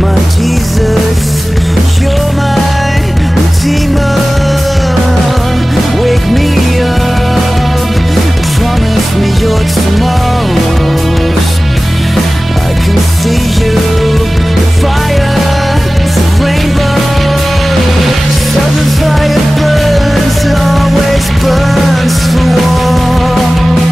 my Jesus.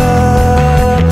up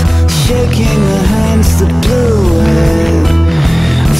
Shaking the hands that blew it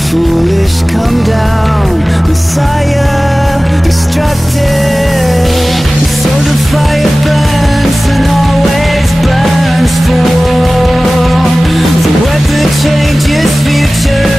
Foolish, come down Messiah, destructive. So the fire burns and always burns for The weather changes future.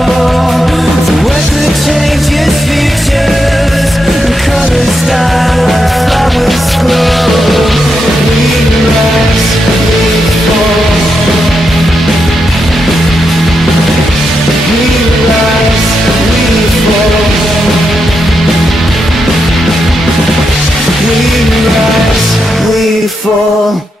Beautiful